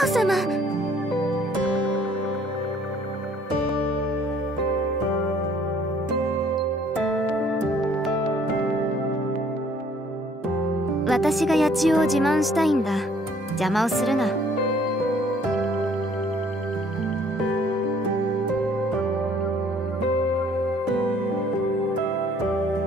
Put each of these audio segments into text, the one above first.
王様。私が八千代を自慢したいんだ。邪魔をするな。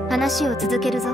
話を続けるぞ。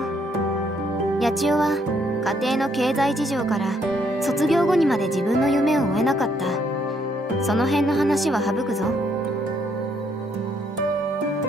八千代は家庭の経済事情から卒業後にまで自分の夢を追えなかった。その辺の話は省くぞ。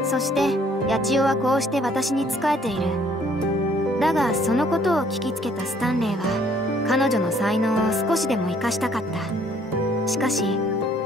そして八千代はこうして私に仕えている。だがそのことを聞きつけたスタンレーは彼女の才能を少しでも生かしたかった。しかし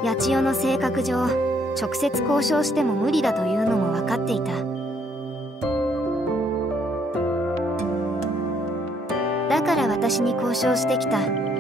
八千代の性格上直接交渉しても無理だというのも分かっていた。だから私に交渉してきた。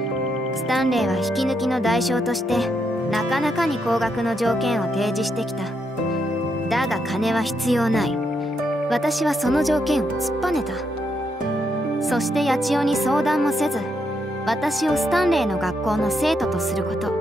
スタンレーは引き抜きの代償としてなかなかに高額の条件を提示してきた。だが金は必要ない。私はその条件を突っぱねた。そして八千代に相談もせず私をスタンレーの学校の生徒とすること。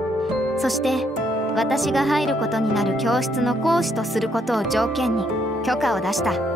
そして私が入ることになる教室の講師とすることを条件に許可を出した。